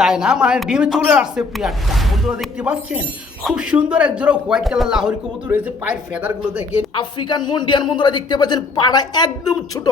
তাই না? মানে ডিম চলে আসছে প্লেয়ারটা বন্ধুরা, দেখতে পাচ্ছেন? খুব সুন্দর এক জোড়া হোয়াইট কালার লাহোরি কবুতর রয়েছে পায়ের ফেদারগুলো দেখেন। আফ্রিকান মন্ডিয়ান বন্ধুরা, দেখতে পাচ্ছেন? পাড়া একদম ছোট।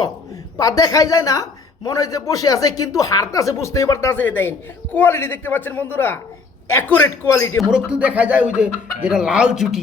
পা দেখাই যায় না। মনে হয় যে বসে আছে, কিন্তু হারতাছে, বুঝতেই পারতেছে। দেখেন কোয়ালিটি দেখতে পাচ্ছেন বন্ধুরা। অ্যাকুরেট কোয়ালিটি মোরগ তো দেখা যায় ওই যে যেটা লাল জুটি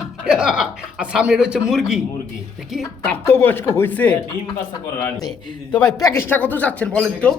আর সামনে রয়েছে মুরগি। মুরগি। কি? প্রাপ্তবয়স্ক হয়েছে। ডিম বাচ্চা করে রানি। তো ভাই প্যাকেজটা কত যাচ্ছেন বলেন তো?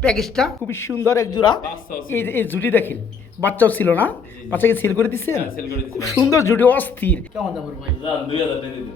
প্যাকেজটা? খুবই সুন্দর এক জোড়া। এই যে- এই জুটি দেখেন। বাচ্চাও ছিল না? বাচ্চাকে সিল করে দিচ্ছেন? হ্যাঁ, খুব সুন্দর জুটি অস্থির। কেমন দাম ভাই?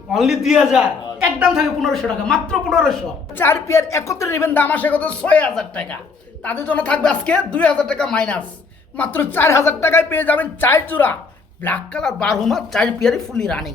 অনলি দুই হাজার একদম থাকে পনেরোশো টাকা মাত্র পনেরোশো। চার পেয়ার একত্রে নেবেন দাম আসে কত? ছয় হাজার টাকা। তাদের জন্য থাকবে আজকে দুই হাজার টাকা মাইনাস মাত্র চার হাজার টাকায় পেয়ে যাবেন চার জোড়া ব্ল্যাক কালার বারহুমা চার পেয়ারে ফুলি রানিং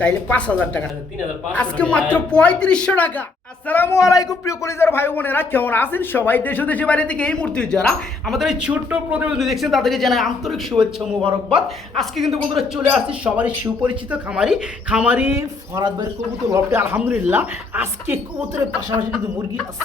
চাইলে পাঁচ হাজার টাকা। হাজার আজকে মাত্র পঁয়ত্রিশশো টাকা। আসসালামু আলাইকুম প্রিয় কলিজার ভাই বোনেরা কেমন আছেন সবাই? দেশ ও দেশের বাইরে থেকে এই মুহূর্তে যারা আমাদের এই ছোট্ট প্রতিবেদন দেখছেন তাদেরকে জানাই আন্তরিক শুভেচ্ছা মুবারকবাদ। আজকে কিন্তু বন্ধুরা চলে আসছি সবারই সুপরিচিত খামারি খামারি ফরাদ ভাই কবুতর লপটে আলহামদুলিল্লাহ আজকে কবুতরের পাশাপাশি কিন্তু মুরগি আছে।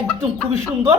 একদম খুবই সুন্দর।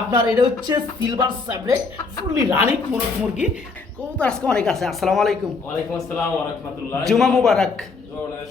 আপনার এটা হচ্ছে সিলভার স্যাবরেট ফুললি রানিং মুরগি। কবুতর আজকে অনেক আছে আসসালামু আলাইকুম। ওয়ালাইকুম আসসালাম ওয়া রাহমাতুল্লাহ। জুমা মুবারক।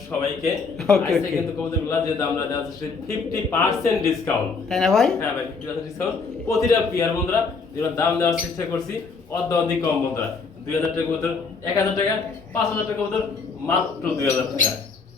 সবাইকে। আজকে কিন্তু কবুতরগুলো যে হচ্ছে ফিফটি পার্সেন্ট ডিসকাউন্ট তাই না ভাই? হ্যাঁ ভাই ফিফটি পার্সেন্ট ডিসকাউন্ট প্রতিটা পিয়ার বন্ধুরা যেগুলো দাম দেওয়ার চেষ্টা করছি অর্ধ অধিক কম বন্ধুরা। দুই হাজার টাকা কবুতর এক হাজার টাকা পাঁচ হাজার টাকা কবুতর মাত্র দুই হাজার টাকা।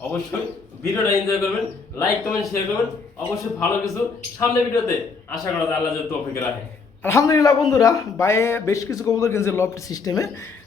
অবশ্যই ভিডিওটা এনজয় করবেন লাইক কমেন্ট শেয়ার করবেন। অবশ্যই ভালো কিছু সামনে ভিডিওতে আশা করা আল্লাহ তো তৌফিক রাখে। আলহামদুলিল্লাহ বন্ধুরা বাইরে বেশ কিছু কবুতর কিনছে লফট সিস্টেমে।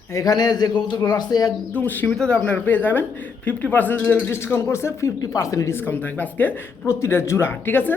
এখানে যে কবুতরগুলো আসছে একদম সীমিত আপনারা পেয়ে যাবেন। ফিফটি পার্সেন্ট ডিসকাউন্ট করছে ফিফটি পার্সেন্ট ডিসকাউন্ট থাকবে আজকে প্রতিটা জোড়া ঠিক আছে?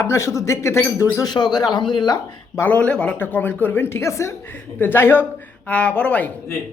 আপনার শুধু দেখতে থাকেন ধৈর্য সহকারে আলহামদুলিল্লাহ ভালো হলে ভালো একটা কমেন্ট করবেন ঠিক আছে? তো যাই হোক বড় ভাই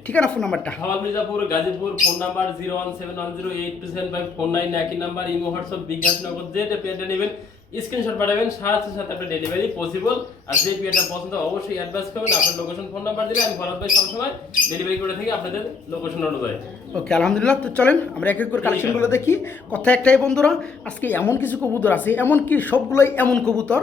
ঠিকানা ফোন নাম্বারটা হাওয়াল Mirzapur Gazipur phone number zero one seven one zero eight two seven five four nine একই number imo WhatsApp bKash Nagad যেটা পেয়ারটা নেবেন। স্ক্রিনশট পাঠাবেন সাথে সাথে আপনার ডেলিভারি পসিবল আর যে পেয়ারটা পছন্দ অবশ্যই অ্যাডভান্স করবেন। আপনার লোকেশন ফোন নাম্বার দিলে আমি ফরাদ ভাই সবসময় ডেলিভারি করে থাকি আপনাদের লোকেশন অনুযায়ী। ওকে আলহামদুলিল্লাহ। তো চলেন আমরা এক এক করে কালেকশনগুলো দেখি। কথা একটাই বন্ধুরা আজকে এমন কিছু কবুতর আছে এমন কি সবগুলোই এমন কবুতর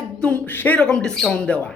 একদম সেই রকম ডিসকাউন্ট দেওয়া।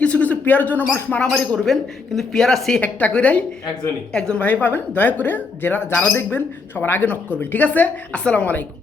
কিছু কিছু পেয়ার জন্য মানুষ মারামারি করবেন কিন্তু পেয়ারা সেই একটা করেই একজনই। একজন ভাই পাবেন। দয়া করে যারা যারা দেখবেন সবার আগে নক করবেন। ঠিক আছে? আসসালামু আলাইকুম।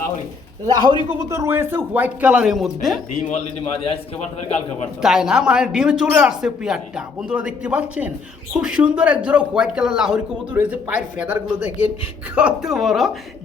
লাহোরি। লাহোরি কবুতর রয়েছে হোয়াইট কালারের মধ্যে। ডিম অলরেডি মাঝে আজকে পাঠ করে কালকে পাঠ তাই না? মানে ডিমে চলে আসছে পেয়ারটা। বন্ধুরা দেখতে পাচ্ছেন? খুব সুন্দর এক জোড়া হোয়াইট কালার লাহোরি কবুতর রয়েছে। পায়ের ফেদারগুলো দেখেন কত বড়।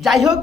যাই হোক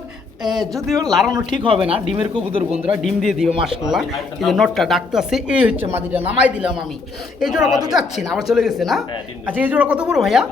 যদিও লাড়ানো ঠিক হবে না ডিমের কবুতর বন্ধুরা ডিম দিয়ে দিবে মাসকুল্লাহ কিন্তু নটটা ডাকতেছে এই হচ্ছে মাদিটা নামাই দিলাম আমি। এই জোড়া কত চাচ্ছি না আবার চলে গেছে না? হ্যাঁ। আচ্ছা এই জোড়া কত বড় ভাইয়া?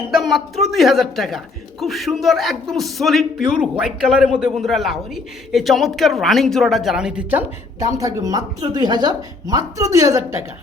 একদম মাত্র দুই হাজার টাকা। খুব সুন্দর একদম সলিড পিওর হোয়াইট কালারের মধ্যে বন্ধুরা লাহরি। এই চমৎকার রানিং জোড়াটা যারা নিতে চান দাম থাকবে মাত্র দুই হাজার মাত্র দুই হাজার টাকা।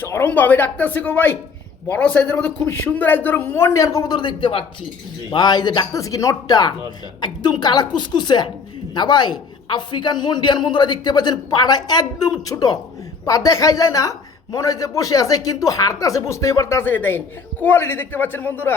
চরমভাবে ডাক্তার গো ভাই। বড় সাইজের মধ্যে খুব সুন্দর এক ধরনের মন নেয়ার কবুতর দেখতে পাচ্ছি। ভাই যে ডাক্তার কি নটটা। একদম কালা কুসকুসে। না ভাই আফ্রিকান মন্ডিয়ান বন্ধুরা দেখতে পাচ্ছেন পাড়া একদম ছোট। পা দেখাই যায় না মনে হয় যে বসে আছে কিন্তু হারতে আছে বুঝতেই পারতেছে দেখেন কোয়ালিটি দেখতে পাচ্ছেন বন্ধুরা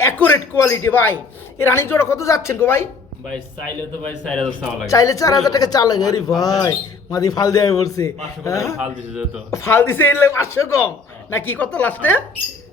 অ্যাকুরেট কোয়ালিটি ভাই। এই রানিং জোড়া কত যাচ্ছেন গো ভাই? ভাই চাইলে তো ভাই চার হাজার চাওয়া লাগে। চাইলে চার হাজার টাকা চাল লাগে। আরে ভাই মাদি ফাল দিয়ে বলছে। হ্যাঁ? ফাল দিছে যেত ফাল দিছে এলে পাঁচশো কম। নাকি কত লাস্টে?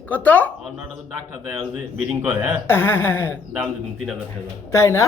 কত? অন্যটা তো ডাক্তার দেয় যে বিডিং করে হ্যাঁ? হ্যাঁ হ্যাঁ দাম টাকা তাই না?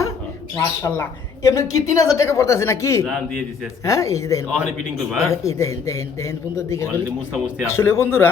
এমনি কি তিন হাজার টাকা পড়তেছে নাকি? দাম দিয়ে দিছে হ্যাঁ এই যে দেখেন। ওখানে বিডিং করবা? এই দেখেন দেখেন দেখেন বন্ধুর দিকে অলরেডি মুস্তা মুস্তি আছে। আসলে বন্ধুরা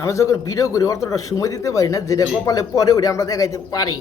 আমরা যখন ভিডিও করি অতটা সময় দিতে পারি না যেটা কপালে পরে ওটা আমরা দেখাইতে পারি।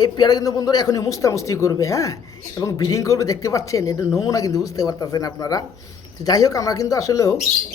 এই পেয়ারা কিন্তু বন্ধুরা এখনই মুস্তামুস্তি করবে হ্যাঁ? এবং বিডিং করবে দেখতে পাচ্ছেন এটা নমুনা কিন্তু বুঝতে পারতেছেন আপনারা। যাই হোক আমরা কিন্তু আসলেও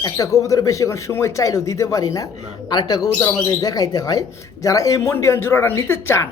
একটা কবুতর বেশি এখন সময় চাইলেও দিতে পারি না। আরেকটা কবুতর আমাদের দেখাইতে হয় যারা এই মন্ডিয়ান জোড়াটা নিতে চান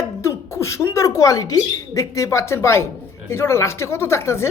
একদম খুব সুন্দর কোয়ালিটি দেখতেই পাচ্ছেন ভাই। এই জোড়া লাস্টে কত থাকতেছে।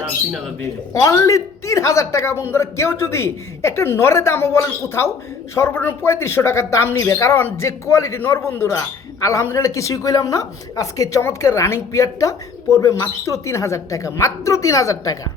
অনলি তিন হাজার টাকা বন্ধুরা কেউ যদি একটা নরের দামও বলেন কোথাও সর্বনিম্ন পঁয়ত্রিশশো টাকার দাম নিবে। কারণ যে কোয়ালিটি নর বন্ধুরা আলহামদুলিল্লাহ কিছুই কইলাম না। আজকে চমৎকার রানিং পিয়ারটা পড়বে মাত্র তিন হাজার টাকা মাত্র তিন হাজার টাকা।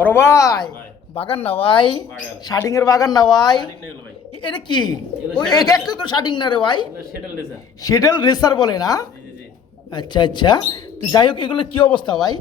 বড় ভাই। বাগান না ভাই। শার্টিং এর বাগান না ভাই। এটা কি? ওই এটা একটা তো শার্টিং না রে ভাই। সেটেল রেসার বলে না। আচ্ছা আচ্ছা। তো যাই হোক এগুলো কি অবস্থা ভাই?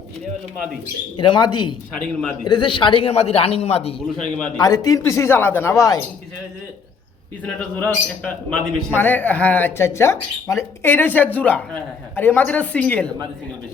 এটা মাদি। এটা যে শাড়িং এর মাদি। রানিং মাদি। আরে তিন পিসেই আলাদা না ভাই? জোড়া একটা মাদি বেশি মানে হ্যাঁ আচ্ছা আচ্ছা। মানে এইটা হচ্ছে জোড়া। হ্যাঁ হ্যাঁ হ্যাঁ। আর এই মাদিটা সিঙ্গেল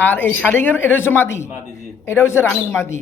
আর এই শাড়িং এর এটা হচ্ছে মাদি। এটা হচ্ছে রানিং মাদি।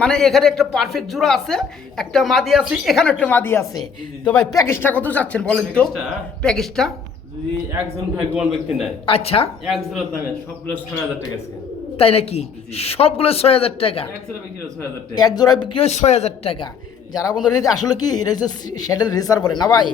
মানে এখানে একটা পারফেক্ট জোড়া আছে একটা মাদি আছে এখানে একটা মাদি আছে। তো ভাই প্যাকেজটা কত চাচ্ছেন বলেন তো? প্যাকেজটা? প্যাকেজটা যদি একজন ভাগ্যবান ব্যক্তি নেয় আচ্ছা। এক জোড়ার দামে সবগুলো ছয় হাজার টাকা আছে তাই নাকি? সবগুলো ছয় হাজার টাকা। এক জোড়া বিক্রি ছয় হাজার টাকা। এক জোড়া বিক্রি ছয় হাজার টাকা। যারা বন্ধুরা নিতে আসলে কি এটা হচ্ছে শ্যাডেল রেসার বলে। না ভাই?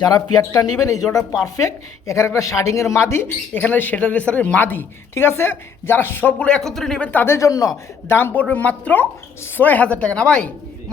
যারা পেয়ারটা নেবেন এই জোড়াটা পারফেক্ট এখানে একটা শার্টিংয়ের মাদি এখানে শ্যাডেল রেসারের মাদি। ঠিক আছে? যারা সবগুলো একত্রে নেবেন তাদের জন্য দাম পড়বে মাত্র ছয় হাজার টাকা। না ভাই?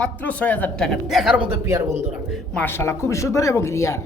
মাত্র ছয় হাজার টাকা। দেখার মতো পেয়ার বন্ধুরা। মার্শাল্লাহ খুবই সুন্দর এবং রিয়ার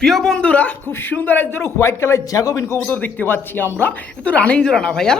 প্রিয় বন্ধুরা খুব সুন্দর একজন হোয়াইট কালার জ্যাগোবিন কবুতর দেখতে পাচ্ছি আমরা। কিন্তু রানিং জোড়া না ভাইয়া?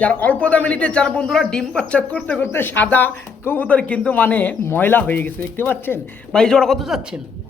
যার অল্প দামে নিতে চার বন্ধুরা ডিম বাচ্চা করতে করতে সাদা কবুতর কিন্তু মানে ময়লা হয়ে গেছে দেখতে পাচ্ছেন? ভাই এই জোড়া কত চাচ্ছেন? ভাই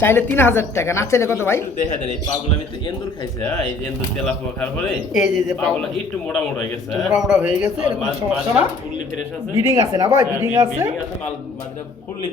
চাইলে তিন হাজার টাকা না চাইলে কত ভাই? দেখা দেন এই পাগলা ভিতরে এন্দুর খাইছে হ্যাঁ? এই যে এন্দুর তেলা পোকা খাওয়ার পরে এই যে যে পাগলা একটু মোটা মোটা হয়ে গেছে হ্যাঁ? মোটা মোটা হয়ে গেছে এরকম সমস্যা না? মাছটা আছে। না ভাই? হ্যাঁ, আছে? মাল-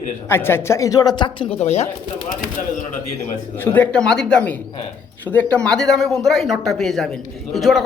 আছে। আচ্ছা আচ্ছা এই জোড়া চাচ্ছেন কত ভাইয়া? একটা মাটির দামে জোড়াটা দিয়ে দিবো শুধু একটা মাদির দামি হ্যাঁ। শুধু একটা মাদি দামে বন্ধুরা এই নটটা পেয়ে যাবেন। এই জোড়া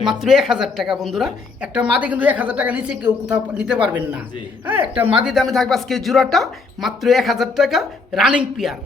মাত্র এক হাজার টাকা। বন্ধুরা। একটা মাদি কিন্তু এক হাজার টাকা নিচে কেউ কোথাও নিতে পারবেন না। হ্যাঁ একটা মাদি দামে থাকবে আজকে জোড়াটা মাত্র এক হাজার টাকা রানিং পিয়ার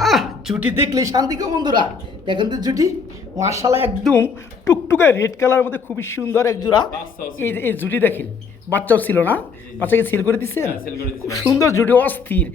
আহ জুটি দেখলে শান্তি গো বন্ধুরা। দেখেন তো জুটি মার্শাল্লাহ একদম টুকটুকে রেড কালার মধ্যে খুবই সুন্দর এক জোড়া। এই যে- এই জুটি দেখেন। বাচ্চাও ছিল না? বাচ্চাকে সেল করে দিচ্ছেন হ্যাঁ, খুব সুন্দর জুটি অস্থির।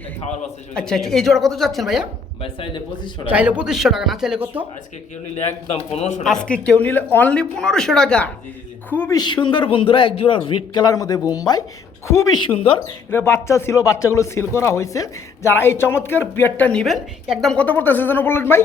আচ্ছা আচ্ছা এই জোড়া কত চাচ্ছেন ভাইয়া? চাইলে পঁচিশশো টাকা। না চাইলে কত? আজকে কেউ নিলে একদম পনেরোশো আজকে কেউ নিলে অনলি পনেরোশো টাকা। খুবই সুন্দর বন্ধুরা এক জোড়া রেড কালার মধ্যে বোম্বাই। খুবই সুন্দর। এটা বাচ্চা ছিল বাচ্চাগুলো সেল করা হয়েছে। যারা এই চমৎকার পিয়ারটা নেবেন একদম কত পড়তেছে যেন বললেন ভাই?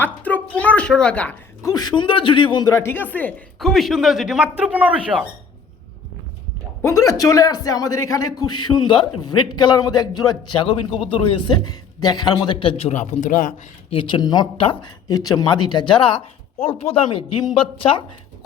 মাত্র পনেরোশো টাকা। খুব সুন্দর জুটি বন্ধুরা ঠিক আছে? খুবই সুন্দর জুটি মাত্র পনেরোশো। বন্ধুরা, চলে আসছে আমাদের এখানে খুব সুন্দর রেড কালার মধ্যে এক জোড়া জাগবিন কবুতর রয়েছে। দেখার মধ্যে একটা জোড়া, বন্ধুরা। এর হচ্ছে নটটা, এর হচ্ছে মাদিটা। যারা অল্প দামে ডিম বাচ্চা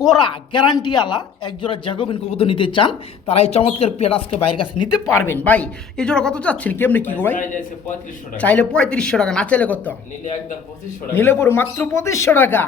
করা গ্যারান্টি আলা এক জোড়া জাগবিন কবুতর নিতে চান তারা এই চমৎকার পেয়ার আজকে বাইরের কাছে নিতে পারবেন। ভাই এই জোড়া কত চাচ্ছেন? কেমনি কি গো ভাই? চাইলে পঁয়ত্রিশশো টাকা। না চাইলে কত? নিলে পরে মাত্র পঁচিশশো টাকা।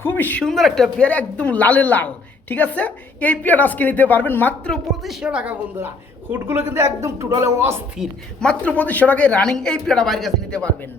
খুবই সুন্দর একটা পেয়ার একদম লালে লাল ঠিক আছে? এই পেয়ার আজকে নিতে পারবেন মাত্র পঁচিশশো টাকা বন্ধুরা। হুটগুলো কিন্তু একদম টোটালে অস্থির। মাত্র পঁচিশশো টাকায় রানিং এই পেয়ারা বাইরের কাছে নিতে পারবেন।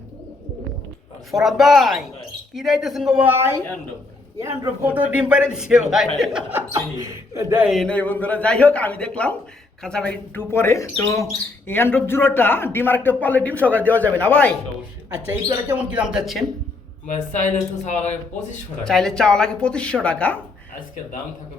ফরাদ ভাই কি দাইতেছেন গো ভাই? কত ডিম পাইরে দিচ্ছে ভাই। দেয় নেই বন্ধুরা যাই হোক আমি দেখলাম খাঁচাটা একটু পরে। তো অ্যান্ড্রপ জুড়োটা ডিম আর একটা পারলে ডিম সকাল দেওয়া যাবে না ভাই? আচ্ছা এই পেয়ারা কেমন কি দাম চাচ্ছেন? চাইলে চাওয়া লাগে পঁচিশশো টাকা। চাইলে চাওয়া লাগে পঁচিশশো টাকা। আজকে দাম থাকবে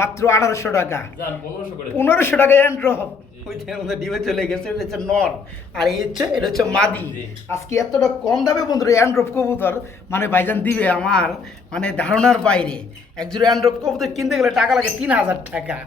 মাত্র আঠারোশো টাকা। পনেরোশো পনেরোশো টাকা অ্যান্ড্রপ ওইটার মধ্যে ডিমে চলে গেছে এটা হচ্ছে নর। আর এই হচ্ছে এটা হচ্ছে মাদি। আজকে এতটা কম দামে বন্ধুরা অ্যান্ড্রপ কবুতর মানে ভাইজান দিবে আমার মানে ধারণার বাইরে। একজোড়া অ্যান্ড্রপ কবুতর কিনতে গেলে টাকা লাগে তিন হাজার টাকা।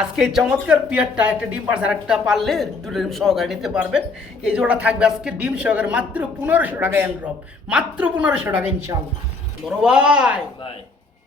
আজকে এই চমৎকার পিয়ারটা একটা ডিম আর একটা পারলে দুটো ডিম সহকারে নিতে পারবেন। এই জোড়া থাকবে আজকে ডিম সহকারে মাত্র পনেরোশো টাকা অ্যান্ড্রপ মাত্র পনেরোশো টাকা ইনশাল্লাহ বড় ভাই। ভাই।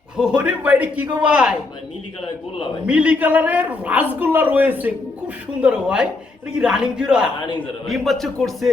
ওরে বাইরে কি গো ভাই? ভাই নীলি কালার গোল্লা ভাই। মিলি কালারের রাসগোল্লা রয়েছে খুব সুন্দর ভাই। এটা কি রানিং জুড়া? জোড়া ডিম বাচ্চা করছে।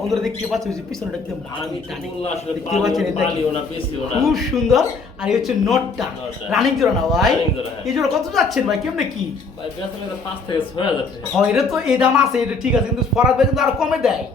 বন্ধুরা দেখতে পাচ্ছ যে পিছনে দেখতে আমি তো গোল্লা আসলে দেখতে পাচ্ছেন এটা কি? পালিও না, পেছিও না। খুব সুন্দর। আর এই হচ্ছে নটটা। রানিং জোড়া না ভাই? হ্যাঁ। এই জোড়া কত যাচ্ছেন ভাই কেমনে কি? ভাই লাগে পাঁচ থেকে ছয় হাজার টাকা। হয় এটা তো এই দাম আছে এটা ঠিক আছে কিন্তু ফরাদ ভাই কিন্তু আরও কমে দেয়।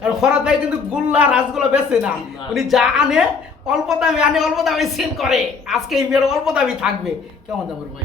কারণ ফরাদ ভাই কিন্তু গোল্লা রাসগোল্লা বেচে না। উনি যা আনে অল্প দামে আনে অল্প দামে সেল করে। আজকে এই মেয়ের অল্প দামই থাকবে। কেমন দাম ভাই?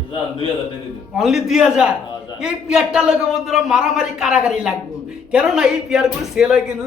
অনলি দুই হাজার হ্যাঁ, এই পেয়ারটা লোকে বন্ধুরা মারামারি কারাগারি লাগবে। কেননা এই পেয়ারগুলো সেল হয় কিন্তু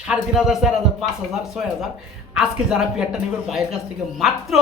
সাড়ে তিন হাজার চার হাজার পাঁচ হাজার ছয় হাজার। আজকে যারা পেয়ারটা নেবেন ভাইয়ের কাছ থেকে মাত্র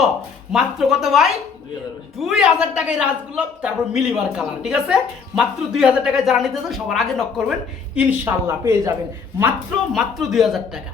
মাত্র কত ভাই? দুই হাজার ভাই। দুই হাজার টাকায় রাজগোলাপ তারপর মিলিবার কালার ঠিক আছে? মাত্র দুই হাজার টাকায় যারা নিতে চান সবার আগে নক করবেন। ইনশাল্লাহ পেয়ে যাবেন। মাত্র মাত্র দুই হাজার টাকা।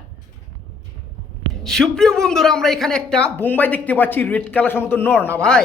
সুপ্রিয় বন্ধুরা আমরা এখানে একটা বোম্বাই দেখতে পাচ্ছি রেড কালার সম্ভবত নর না ভাই?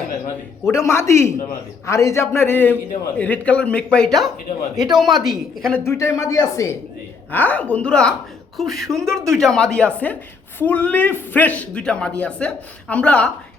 ওটা মাদি? আর এই যে আপনার রেড কালার মেকপা এটা? এটাও মাদি। এখানে দুইটাই মাদি আছে। হ্যাঁ বন্ধুরা খুব সুন্দর দুইটা মাদি আছে। ফুললি ফ্রেশ দুইটা মাদি আছে। আমরা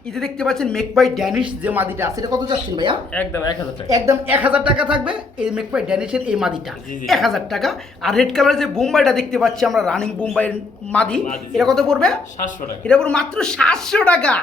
এই যে দেখতে পাচ্ছেন মেক বাই ড্যানিশ যে মাদিটা আছে এটা কত যাচ্ছেন ভাইয়া? একদম এক হাজার টাকা। একদম এক হাজার টাকা থাকবে এই মেকপাই ড্যানিশের এই মাদিটা। এক হাজার টাকা। আর রেড কালার যে বোম্বাইটা দেখতে পাচ্ছি আমরা রানিং বোম্বাইয়ের মাদি এটা কত পড়বে? সাতশো টাকা। এটা পড়বে মাত্র সাতশো টাকা।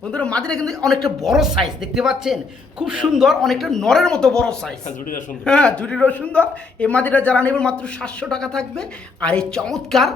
বন্ধুরা মাদিটা কিন্তু অনেকটা বড় সাইজ দেখতে পাচ্ছেন? খুব সুন্দর অনেকটা নরের মতো বড় সাইজ হ্যাঁ, সুন্দর। হ্যাঁ জুটিরও সুন্দর। এই মাদিটা যারা নেবেন মাত্র সাতশো টাকা থাকবে। আর এই চমৎকার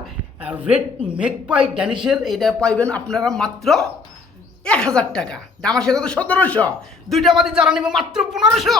রেড মেক পাই ড্যানিশের এটা পাইবেন আপনারা মাত্র এক হাজার টাকা। দামাসে কত? সতেরোশো। দুইটা মাদি যারা নেবে মাত্র পনেরোশো।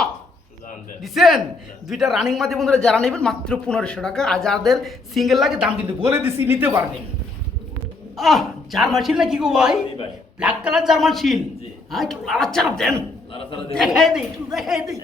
দিচ্ছেন দিছেন? দুইটা রানিং মাদি বন্ধুরা যারা নেবেন মাত্র পনেরোশো টাকা। আর যাদের সিঙ্গেল লাগে দাম কিন্তু বলে দিছি নিতে পারবেন। আহ জার্মান শিল না কি গো ভাই? ব্ল্যাক কালার জার্মান শিল। হ্যাঁ একটু লাড়া চাড়া দেন লাড়াচাড়া দিন। দেখাই দিই একটু দেখাই দিই।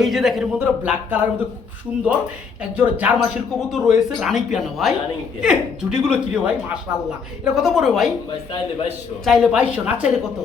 এই যে দেখেন বন্ধুরা ব্ল্যাক কালারের মধ্যে খুব সুন্দর একজন জার্মাসির কবুতর রয়েছে রানিং পিয়ানো ভাই। Running piano. এহ, জুটিগুলো কি রে ভাই মাশাআল্লাহ। এটা কত পড়বে ভাই? ভাই চাইলে বাইশশো। চাইলে বাইশশো না চাইলে কত?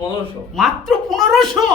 পনেরোশো। মাত্র পনেরোশো!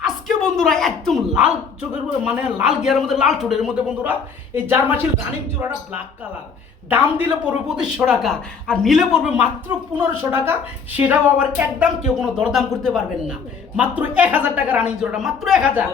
আজকে বন্ধুরা একদম লাল চোখের মানে লাল গিয়ারের মধ্যে লাল ঠোঁটের মধ্যে বন্ধুরা এই জার্মাসির রানিং চূড়াটা ব্ল্যাক কালার দাম দিলে পড়বে পঁচিশশো টাকা আর নিলে পড়বে মাত্র পনেরোশো টাকা সেটাও আবার একদম কেউ কোনো দরদাম করতে পারবেন না। মাত্র এক হাজার টাকা রানিং চূড়াটা মাত্র এক হাজার।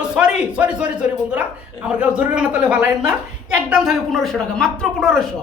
ও সরি সরি সরি সরি বন্ধুরা আমার কাছে জরুরি না তাহলে ভালাইন না। একদম থাকে পনেরোশো টাকা মাত্র পনেরোশো।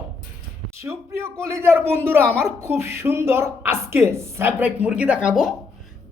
সুপ্রিয় কলিজার বন্ধুরা আমার খুব সুন্দর আজকে স্যাব্রাইট মুরগি দেখাবো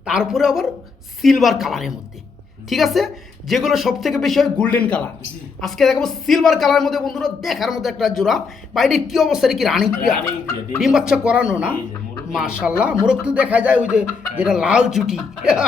তারপরে আবার সিলভার কালারের মধ্যে। ঠিক আছে? যেগুলো সব থেকে বেশি হয় গোল্ডেন কালার আজকে দেখাবো সিলভার কালার মধ্যে বন্ধুরা দেখার মতো একটা জোড়া। বাইরে কি অবস্থা কি রানিং ডিম বাচ্চা করানো না। মাশাল্লাহ মোরগ তো দেখা যায় ওই যে যেটা লাল জুটি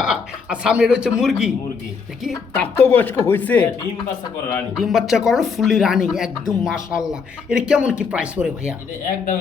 আর সামনে হচ্ছে মুরগি। মুরগি। কি প্রাপ্তবয়স্ক হয়েছে। ডিম বাচ্চা করে রানি। ডিম বাচ্চা করানো ফুললি রানিং একদম মাশাল্লাহ এটা কেমন কি প্রাইস পড়ে ভাইয়া? একদম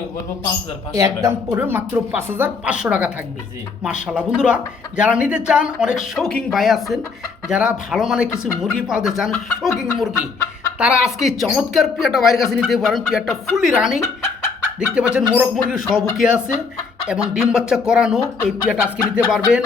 একদম পড়বে মাত্র পাঁচ হাজার পাঁচশো টাকা থাকবে। জি। মার্শাল্লাহ বন্ধুরা যারা নিতে চান অনেক শৌখিন ভাই আছেন যারা ভালো মানে কিছু মুরগি পালতে চান শৌখিন মুরগি তারা আজকে চমৎকার পিয়াটা বাইরের কাছে নিতে পারেন। পিয়াটা ফুললি রানিং দেখতে পাচ্ছেন মোরগ মুরগির সব উকে আছে এবং ডিম বাচ্চা করানো এই পিয়াটা আজকে নিতে পারবেন।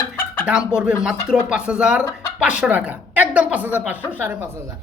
দাম পড়বে মাত্র পাঁচ হাজার পাঁচশো টাকা। একদম পাঁচ হাজার পাঁচশো, সাড়ে পাঁচ হাজার।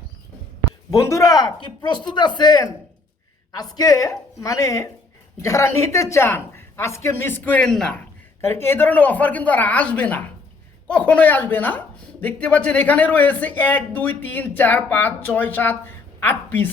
বন্ধুরা, কি প্রস্তুত আছেন? আজকে মানে যারা নিতে চান, আজকে মিস করেন না। কারণ এই ধরনের অফার কিন্তু আর আসবে না। কখনোই আসবে না। দেখতে পাচ্ছেন এখানে রয়েছে এক, দুই, তিন, চার, পাঁচ, ছয়, সাত, আট পিস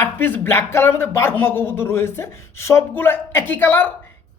আট পিস ব্ল্যাক কালার মধ্যে বারহমা কবুতর রয়েছে। সবগুলো একই কালার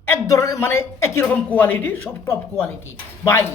এক ধরনের মানে একই রকম কোয়ালিটি সব টপ কোয়ালিটি বাই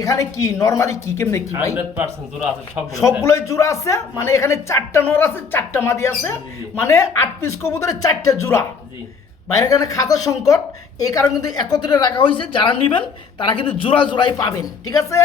এখানে কি নর্মালি কি কেমনে কি ভাই? হান্ড্রেড পার্সেন্ট জোড়া আছে সব সবগুলোই জোড়া আছে মানে এখানে চারটা নর আছে চারটা মাদি আছে। মানে আট পিস কবুতরের চারটা জোড়া। জি। বাইরে কারণে খাতার সংকট এই কারণে কিন্তু একত্রে রাখা হয়েছে যারা নিবেন তারা কিন্তু জোড়া জোড়াই পাবেন ঠিক আছে?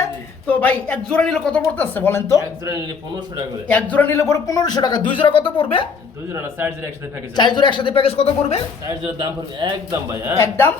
তো ভাই এক জোড়া নিলে কত পড়তে আসছে বলেন তো? এক জোড়া নিলে পনেরোশো টাকা এক জোড়া নিলে পরে পনেরোশো টাকা দুই জোড়া কত পড়বে? দুই জোড়া না চার জোড়া একসাথে প্যাকেজ চার জোড়া একসাথে প্যাকেজ কত পড়বে? চার জোড়া দাম পড়বে একদম ভাই হ্যাঁ। একদম।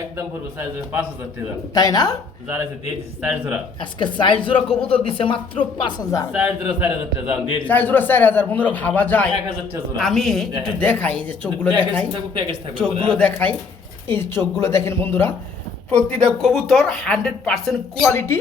একদম পড়বে চার জোড়া পাঁচ হাজার টাকা। তাই না? যার আছে দিয়ে দিচ্ছি চার জোড়া। আজকে চার জোড়া কবুতর দিছে মাত্র পাঁচ হাজার। চার জোড়া চার হাজার টাকা দাম দিয়ে চার দিচ্ছি জোড়া চার হাজার বন্ধুরা ভাবা যায়। এক হাজার টাকা জোড়া। আমি একটু দেখাই এই যে চোখগুলো দেখাই। চোখগুলো দেখাই। এই চোখগুলো দেখেন বন্ধুরা প্রতিটা কবুতর হান্ড্রেড পার্সেন্ট কোয়ালিটি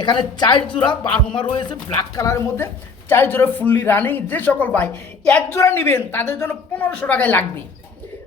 এখানে চার জোড়া বারহুমা রয়েছে ব্ল্যাক কালারের মধ্যে। চার জোড়া ফুললি রানিং যে সকল ভাই এক জোড়া নেবেন তাদের জন্য পনেরোশো টাকায় লাগবে।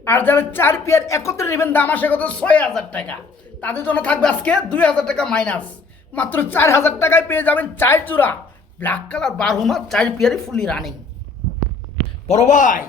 আর যারা চার পেয়ার একত্রে নেবেন দাম আসে কত? ছয় হাজার টাকা। তাদের জন্য থাকবে আজকে দুই হাজার টাকা মাইনাস মাত্র চার হাজার টাকায় পেয়ে যাবেন চার জোড়া ব্ল্যাক কালার বারহুমা চার পেয়ারই ফুলি রানিং বড় ভাই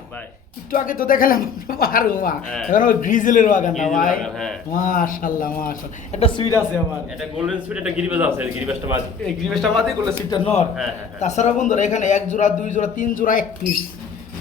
একটু আগে তো দেখালাম আরও মা হ্যাঁ। এখন ওই গ্রিজেলের বাগান না ভাই? হ্যাঁ। মাশাআল্লাহ মাশাআল্লাহ। একটা সুইট আছে আমার। এটা গোল্ডেন সুইট একটা গিরিবাজ আছে গিরিবাজটা মাঝে এই গ্রিভেসটা মাঝে করলে সুইটটা নর। হ্যাঁ। তাছাড়া বন্ধুরা এখানে এক জোড়া দুই জোড়া তিন জোড়া এক পিস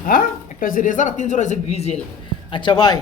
হ্যাঁ? একটা হচ্ছে রেজার তিন জোড়া হচ্ছে গ্রিজেল আচ্ছা ভাই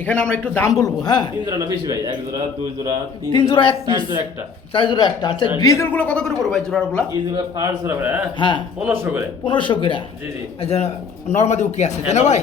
এখানে আমরা একটু দাম বলব হ্যাঁ? তিন জোড়া না বেশি ভাই? এক জোড়া দুই জোড়া তিন জোড়া এক পিস জোড়া একটা। চার জোড়া একটা। আচ্ছা গ্রিজেলগুলো কত করে পড়বে ভাই জোড়াগুলো? এই জোড়া পাঁচ জোড়া ভাই হ্যাঁ? হ্যাঁ। পনেরোশো করে। পনেরোশো করে। জি জি। আচ্ছা নর্মাদি ওকে আছে তাই না হ্যাঁ, ভাই?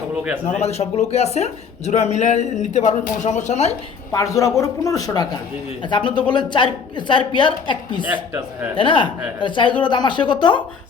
জি। সবগুলো ওকে আছে। জোড়া মিলে নিতে পারবেন কোনো সমস্যা নাই। পাঁচ জোড়া পরে পনেরোশো টাকা। জি, জি। আচ্ছা আপনি তো বলেন চার চার পেয়ার এক পিস একটা হ্যাঁ। তাই না? হ্যাঁ তাহলে চার জোড়া দাম আসে কত?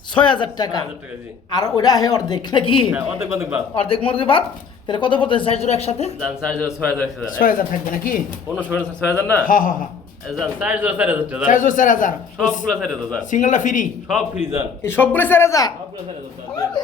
ছয় হাজার টাকা। হাজার টাকা জি। আর ওটা হে অর্ধেক নাকি? হ্যাঁ অর্ধেক অর্ধেক বাদ। অর্ধেক মধ্যে বাদ। তাহলে কত পড়তেছে? সাইজ জোড়া একসাথে? যান চার জোড়া ছয় হাজার ছয় হাজার। থাকবে নাকি? পনেরোশো করে ছয় হাজার না? হ্যাঁ হ্যাঁ হ্যাঁ। চার চার চার চার চার চার চার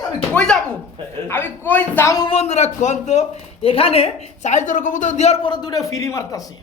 আমি কই যাব? আমি কই যাব বন্ধুরা কোন তো? এখানে চার জোড়া কবুতর দেওয়ার পরে দুটো ফ্রি মারতাছে।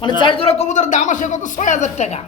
মানে চার জোড়া কবুতর দাম আসে কত? ছয় হাজার টাকা।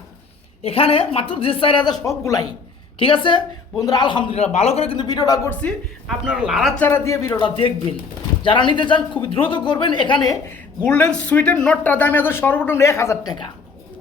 এখানে মাত্র যে চার হাজার সবগুলাই। ঠিক আছে? বন্ধুরা, আলহামদুলিল্লাহ, ভালো করে কিন্তু ভিডিওটা করছি। আপনারা লাড়া চারা দিয়ে ভিডিওটা দেখবেন। যারা নিতে চান খুব দ্রুত করবেন। এখানে গোল্ডেন সুইটের নটটা দামে আছে সর্বপ্রথম এক হাজার টাকা।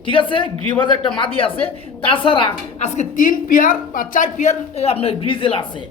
ঠিক আছে? গ্রিবাজের একটা মাদি আছে। তাছাড়া আজকে তিন পিয়ার বা চার পিয়ার আপনার গ্রিজেল আছে।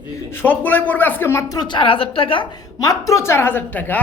সবগুলোই পড়বে আজকে মাত্র চার হাজার টাকা। মাত্র চার হাজার টাকা।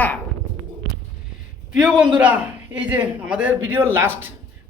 প্রিয় বন্ধুরা, এই যে আমাদের ভিডিওর লাস্ট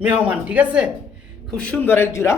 মেহমান, ঠিক আছে? খুব সুন্দর এক জোড়া।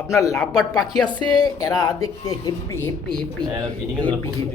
আপনার লাভবাট পাখি আছে এরা দেখতে প্রস্তুতি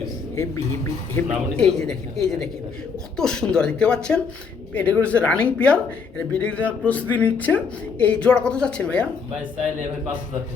আছে। হেভি হেভি হেভি নাম নিতে এই যে দেখেন এই যে দেখেন কত সুন্দর দেখতে পাচ্ছেন। এটা করেছে রানিং পেয়ার এটা ব্রিডিং প্রস্তুতি নিচ্ছে। এই জোড়া কত যাচ্ছেন ভাইয়া?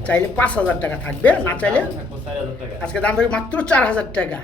চাইলে পাঁচ হাজার টাকা। থাকবে না চাইলে? আজকে দাম থাকবে মাত্র চার হাজার টাকা।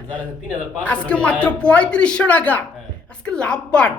আজকে মাত্র পঁয়ত্রিশশো টাকা। হ্যাঁ। আজকে লাভ বাট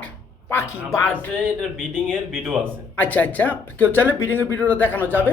পাখি বার্ড এটা বিডিং এর ভিডিও আছে। আচ্ছা আচ্ছা। কেউ চাইলে বিডিং এর ভিডিওটা দেখানো যাবে।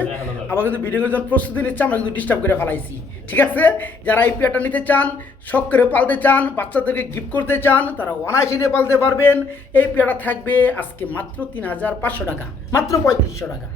আমরা কিন্তু বিডিং এর জন্য প্রস্তুতি নিচ্ছে আমরা কিন্তু ডিস্টার্ব করে ফেলাইছি। ঠিক আছে? যারা এই পেয়ারটা নিতে চান শখ করে পালতে চান বাচ্চাদেরকে গিফট করতে চান তারা অনায়াসে নিয়ে পালতে পারবেন। এই পেয়ারটা থাকবে আজকে মাত্র তিন হাজার পাঁচশো টাকা। মাত্র পঁয়ত্রিশশো টাকা।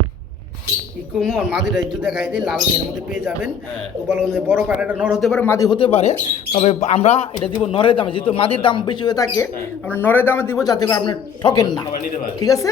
কুমোর মাদিটা একটু দেখাই দিই লাল এর মধ্যে পেয়ে যাবেন। হ্যাঁ। গোপালগঞ্জে বড় পাটাটা নর হতে পারে মাদি হতে পারে তবে আমরা এটা দিব নরের দামে। যেহেতু মাদির দাম বেশি হয়ে থাকে হ্যাঁ। আমরা নরের দামে দিব যাতে করে আপনি ঠকেন না। পারে। ঠিক আছে?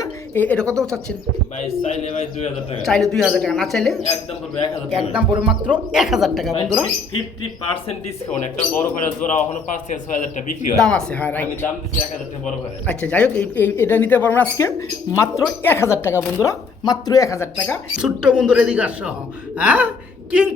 এটা কত চাচ্ছেন? চাইলে দুই হাজার টাকা। না চাইলে? একদম পড়ে মাত্র এক হাজার টাকা বন্ধুরা। ফিফটি পার্সেন্ট ডিসকাউন্ট একটা বড় জোড়া এখনও পাঁচ থেকে ছয় হাজার টাকা বিক্রি দাম আছে হ্যাঁ রাইট দাম দিচ্ছি এক হাজার টাকা বড় আচ্ছা যাই হোক এটা নিতে পারবেন আজকে মাত্র এক হাজার টাকা বন্ধুরা। মাত্র এক হাজার টাকা। ছোট্ট বন্ধুর এদিকে আসো হ্যাঁ? কিং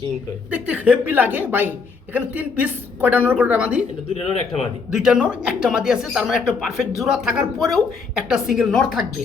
কিন্তু দেখতে হেভি লাগে ভাই। এখানে তিন পিস কয়টা নর কয়টা মাদি? দুইটা নোট একটা মাদি। দুইটা নর একটা মাদি আছে তার মানে একটা পারফেক্ট জোড়া থাকার পরেও একটা সিঙ্গেল নর থাকবে।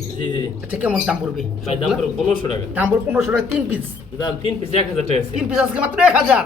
আচ্ছা কেমন দাম পড়বে? দাম পড়বে পনেরোশো টাকা। দাম পড়বে পনেরোশো টাকা তিন পিস দাম তিন পিস এক হাজার টাকা তিন পিস আজকে মাত্র এক হাজার।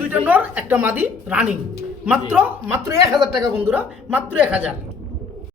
দুইটা নর একটা মাদি রানিং মাত্র মাত্র এক হাজার টাকা বন্ধুরা। মাত্র এক হাজার।